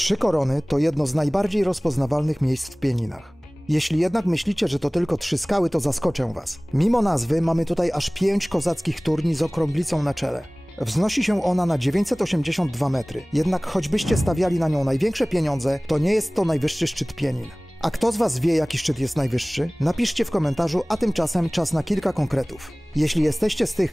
Trzy Korony to jedno z najbardziej rozpoznawalnych miejsc w Pieninach. Jeśli jednak myślicie, że to tylko trzy skały, to zaskoczę was. Mimo nazwy mamy tutaj aż pięć kozackich turni z okrąglicą na czele. Wznosi się ona na 982 metry, jednak choćbyście stawiali na nią największe pieniądze, to nie jest to najwyższy szczyt Pienin. A kto z Was wie, jaki szczyt jest najwyższy? Napiszcie w komentarzu, a tymczasem czas na kilka konkretów. Jeśli jesteście z tych,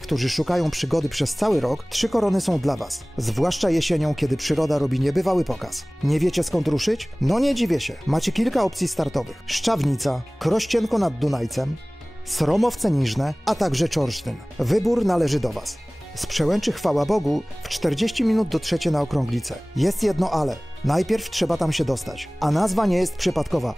którzy szukają przygody przez cały rok, trzy korony są dla Was. Zwłaszcza jesienią, kiedy przyroda robi niebywały pokaz. Nie wiecie skąd ruszyć? No nie dziwię się. Macie kilka opcji startowych. Szczawnica, Krościenko nad Dunajcem, Sromowce Niżne, a także Czorsztyn. Wybór należy do Was. Z przełęczy chwała Bogu w 40 minut dotrzecie na okrąglicę. Jest jedno ale. Najpierw trzeba tam się dostać. A nazwa nie jest przypadkowa,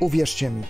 uwierzcie mi.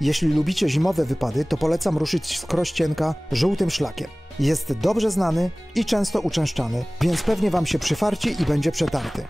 Jeśli lubicie zimowe wypady, to polecam ruszyć z Krościenka żółtym szlakiem. Jest dobrze znany i często uczęszczany, więc pewnie wam się przyfarci i będzie przetarty.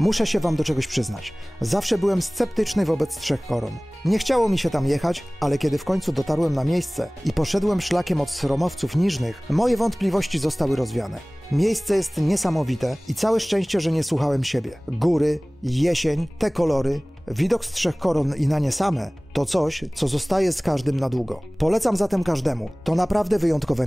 Muszę się wam do czegoś przyznać. Zawsze byłem sceptyczny wobec Trzech Koron. Nie chciało mi się tam jechać, ale kiedy w końcu dotarłem na miejsce i poszedłem szlakiem od Sromowców Niżnych, moje wątpliwości zostały rozwiane. Miejsce jest niesamowite i całe szczęście, że nie słuchałem siebie. Góry, jesień, te kolory, widok z Trzech Koron i na nie same to coś, co zostaje z każdym na długo. Polecam zatem każdemu. To naprawdę wyjątkowe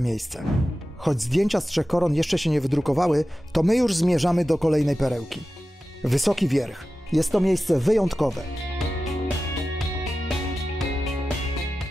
miejsce. Choć zdjęcia z Trzech Koron jeszcze się nie wydrukowały, to my już zmierzamy do kolejnej perełki. Wysoki Wierch. Jest to miejsce wyjątkowe.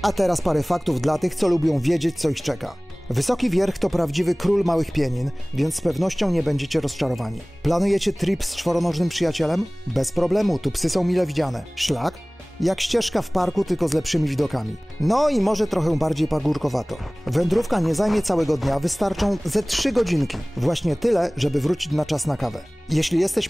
A teraz parę faktów dla tych, co lubią wiedzieć, co ich czeka. Wysoki Wierch to prawdziwy król małych pienin, więc z pewnością nie będziecie rozczarowani. Planujecie trip z czworonożnym przyjacielem? Bez problemu, tu psy są mile widziane. Szlak? Jak ścieżka w parku, tylko z lepszymi widokami. No i może trochę bardziej pagórkowato. Wędrówka nie zajmie całego dnia, wystarczą ze 3 godzinki. Właśnie tyle, żeby wrócić na czas na kawę. Jeśli jesteś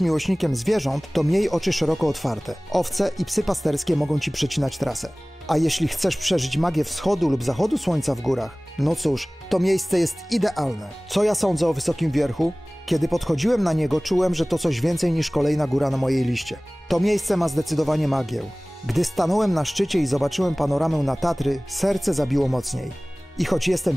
miłośnikiem zwierząt, to miej oczy szeroko otwarte. Owce i psy pasterskie mogą ci przecinać trasę. A jeśli chcesz przeżyć magię wschodu lub zachodu słońca w górach, no cóż, to miejsce jest idealne. Co ja sądzę o Wysokim Wierchu? Kiedy podchodziłem na niego, czułem, że to coś więcej niż kolejna góra na mojej liście. To miejsce ma zdecydowanie magię. Gdy stanąłem na szczycie i zobaczyłem panoramę na Tatry, serce zabiło mocniej. I choć jestem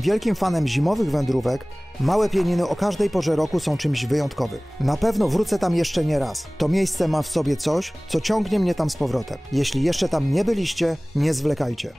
wielkim fanem zimowych wędrówek, małe pieniny o każdej porze roku są czymś wyjątkowym. Na pewno wrócę tam jeszcze nie raz. To miejsce ma w sobie coś, co ciągnie mnie tam z powrotem. Jeśli jeszcze tam nie byliście, nie zwlekajcie.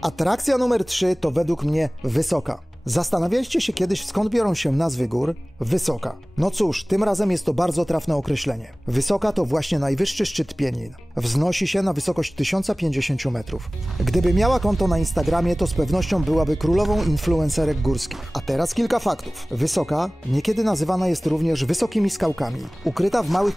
Atrakcja numer 3 to według mnie wysoka. Zastanawialiście się kiedyś, skąd biorą się nazwy gór? Wysoka. No cóż, tym razem jest to bardzo trafne określenie. Wysoka to właśnie najwyższy szczyt Pienin. Wznosi się na wysokość 1050 metrów. Gdyby miała konto na Instagramie, to z pewnością byłaby królową influencerek górskich. A teraz kilka faktów. Wysoka niekiedy nazywana jest również wysokimi skałkami. Ukryta w małych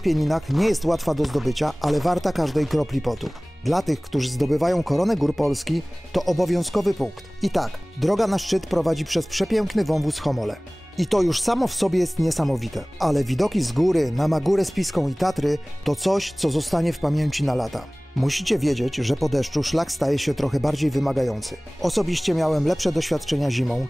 pieninach nie jest łatwa do zdobycia, ale warta każdej kropli potu. Dla tych, którzy zdobywają koronę gór Polski, to obowiązkowy punkt. I tak, droga na szczyt prowadzi przez przepiękny wąwóz Homole. I to już samo w sobie jest niesamowite, ale widoki z góry na Magurę Spiską i Tatry to coś, co zostanie w pamięci na lata. Musicie wiedzieć, że po deszczu szlak staje się trochę bardziej wymagający. Osobiście miałem lepsze doświadczenia zimą,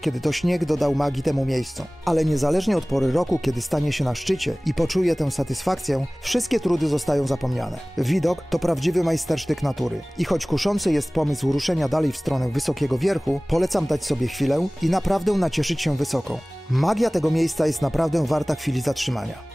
kiedy to śnieg dodał magii temu miejscu. Ale niezależnie od pory roku, kiedy stanie się na szczycie i poczuje tę satysfakcję, wszystkie trudy zostają zapomniane. Widok to prawdziwy majstersztyk natury. I choć kuszący jest pomysł ruszenia dalej w stronę wysokiego wierchu, polecam dać sobie chwilę i naprawdę nacieszyć się wysoką. Magia tego miejsca jest naprawdę warta chwili zatrzymania.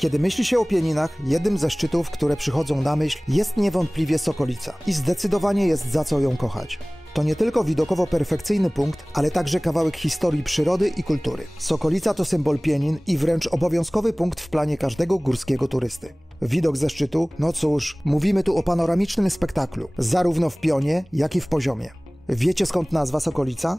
Kiedy myśli się o pieninach, jednym ze szczytów, które przychodzą na myśl, jest niewątpliwie Sokolica. I zdecydowanie jest za co ją kochać. To nie tylko widokowo perfekcyjny punkt, ale także kawałek historii przyrody i kultury. Sokolica to symbol pienin i wręcz obowiązkowy punkt w planie każdego górskiego turysty. Widok ze szczytu, no cóż, mówimy tu o panoramicznym spektaklu, zarówno w pionie, jak i w poziomie. Wiecie skąd nazwa Sokolica?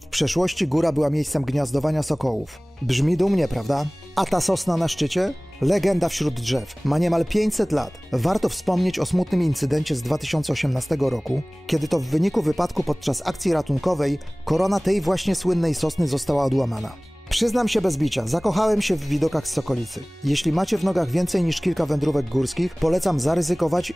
W przeszłości góra była miejscem gniazdowania sokołów. Brzmi dumnie, prawda? A ta sosna na szczycie? Legenda wśród drzew. Ma niemal 500 lat. Warto wspomnieć o smutnym incydencie z 2018 roku, kiedy to w wyniku wypadku podczas akcji ratunkowej korona tej właśnie słynnej sosny została odłamana. Przyznam się bez bicia, zakochałem się w widokach z Sokolicy. Jeśli macie w nogach więcej niż kilka wędrówek górskich, polecam zaryzykować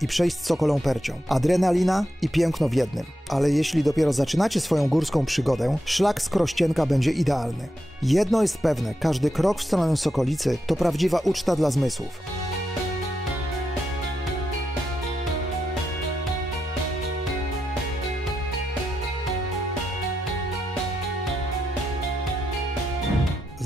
i przejść Sokolą Percią. Adrenalina i piękno w jednym. Ale jeśli dopiero zaczynacie swoją górską przygodę, szlak z Krościenka będzie idealny. Jedno jest pewne, każdy krok w stronę Sokolicy to prawdziwa uczta dla zmysłów.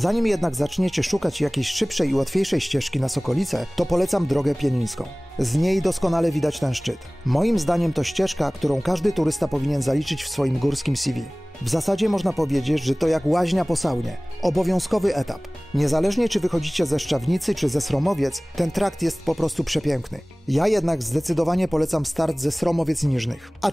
Zanim jednak zaczniecie szukać jakiejś szybszej i łatwiejszej ścieżki na Sokolice, to polecam drogę pienińską. Z niej doskonale widać ten szczyt. Moim zdaniem to ścieżka, którą każdy turysta powinien zaliczyć w swoim górskim CV. W zasadzie można powiedzieć, że to jak łaźnia po saunie. Obowiązkowy etap. Niezależnie czy wychodzicie ze Szczawnicy czy ze Sromowiec, ten trakt jest po prostu przepiękny. Ja jednak zdecydowanie polecam start ze Sromowiec Niżnych. A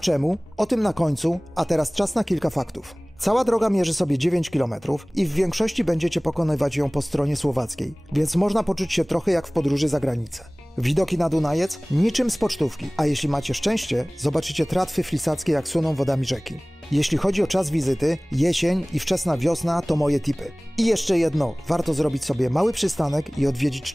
czemu? O tym na końcu, a teraz czas na kilka faktów. Cała droga mierzy sobie 9 km i w większości będziecie pokonywać ją po stronie słowackiej, więc można poczuć się trochę jak w podróży za granicę. Widoki na Dunajec niczym z pocztówki, a jeśli macie szczęście, zobaczycie tratwy flisackie jak słoną wodami rzeki. Jeśli chodzi o czas wizyty, jesień i wczesna wiosna to moje tipy. I jeszcze jedno, warto zrobić sobie mały przystanek i odwiedzić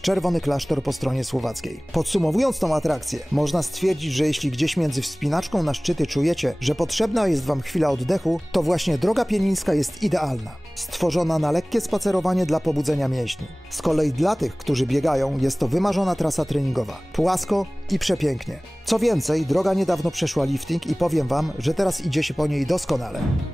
czerwony klasztor po stronie słowackiej. Podsumowując tą atrakcję, można stwierdzić, że jeśli gdzieś między wspinaczką na szczyty czujecie, że potrzebna jest wam chwila oddechu, to właśnie droga pienińska jest idealna. Stworzona na lekkie spacerowanie dla pobudzenia mięśni. Z kolei dla tych, którzy biegają, jest to wymarzona trasa treningowa. Płasko i przepięknie. Co więcej, droga niedawno przeszła lifting i powiem wam, że teraz idzie się po niej doskonale.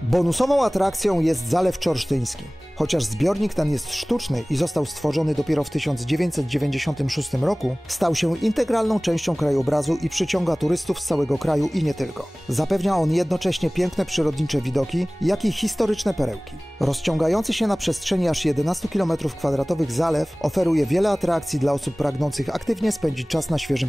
Bonusową atrakcją jest Zalew Czorsztyński. Chociaż zbiornik ten jest sztuczny i został stworzony dopiero w 1996 roku, stał się integralną częścią krajobrazu i przyciąga turystów z całego kraju i nie tylko. Zapewnia on jednocześnie piękne przyrodnicze widoki, jak i historyczne perełki. Rozciągający się na przestrzeni aż 11 km2 zalew oferuje wiele atrakcji dla osób pragnących aktywnie spędzić czas na świeżym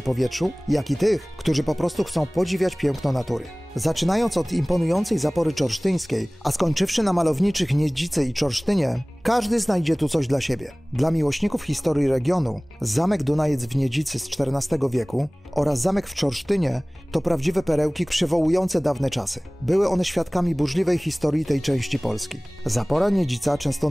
powietrzu, jak i tych, którzy po prostu chcą podziwiać piękno natury. Zaczynając od imponującej zapory czorsztyńskiej, a skończywszy na malowniczych Niedzice i Czorsztynie, każdy znajdzie tu coś dla siebie. Dla miłośników historii regionu, zamek Dunajec w Niedzicy z XIV wieku oraz zamek w Czorsztynie to prawdziwe perełki przywołujące dawne czasy. Były one świadkami burzliwej historii tej części Polski. Zapora Niedzica, często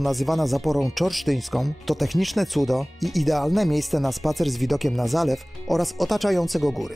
nazywana zaporą czorsztyńską, to techniczne cudo i idealne miejsce na spacer z widokiem na zalew oraz otaczającego góry.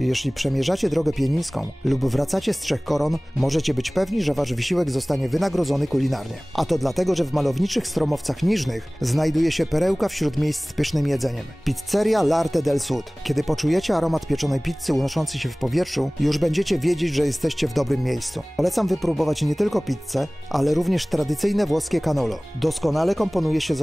Jeśli przemierzacie drogę pienińską lub wracacie z Trzech Koron, możecie być pewni, że wasz wysiłek zostanie wynagrodzony kulinarnie. A to dlatego, że w malowniczych stromowcach niżnych znajduje się perełka wśród miejsc z pysznym jedzeniem. Pizzeria L'Arte del Sud. Kiedy poczujecie aromat pieczonej pizzy unoszący się w powietrzu, już będziecie wiedzieć, że jesteście w dobrym miejscu. Polecam wypróbować nie tylko pizzę, ale również tradycyjne włoskie canolo. Doskonale komponuje się z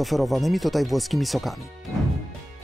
oferowanymi tutaj włoskimi sokami.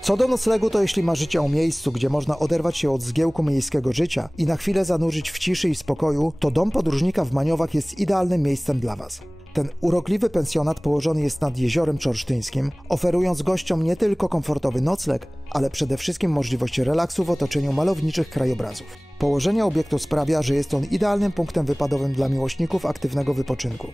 Co do noclegu, to jeśli marzycie o miejscu, gdzie można oderwać się od zgiełku miejskiego życia i na chwilę zanurzyć w ciszy i spokoju, to dom podróżnika w Maniowach jest idealnym miejscem dla Was. Ten urokliwy pensjonat położony jest nad jeziorem czorsztyńskim, oferując gościom nie tylko komfortowy nocleg, ale przede wszystkim możliwość relaksu w otoczeniu malowniczych krajobrazów. Położenie obiektu sprawia, że jest on idealnym punktem wypadowym dla miłośników aktywnego wypoczynku.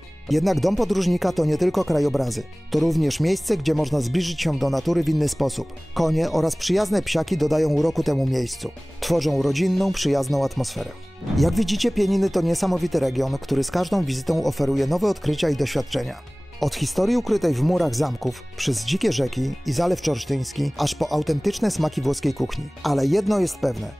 Jednak dom podróżnika to nie tylko krajobrazy, to również miejsce, gdzie można zbliżyć się do natury w inny sposób. Konie oraz przyjazne psiaki dodają uroku temu miejscu. Tworzą rodzinną, przyjazną atmosferę. Jak widzicie, Pieniny to niesamowity region, który z każdą wizytą oferuje nowe odkrycia i doświadczenia. Od historii ukrytej w murach zamków, przez dzikie rzeki i Zalew Czorsztyński, aż po autentyczne smaki włoskiej kuchni. Ale jedno jest pewne,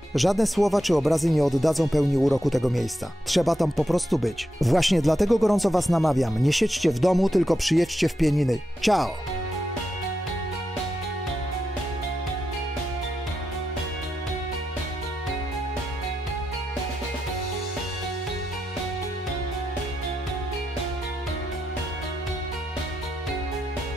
żadne słowa czy obrazy nie oddadzą pełni uroku tego miejsca. Trzeba tam po prostu być. Właśnie dlatego gorąco Was namawiam, nie siedźcie w domu, tylko przyjedźcie w Pieniny. Ciao!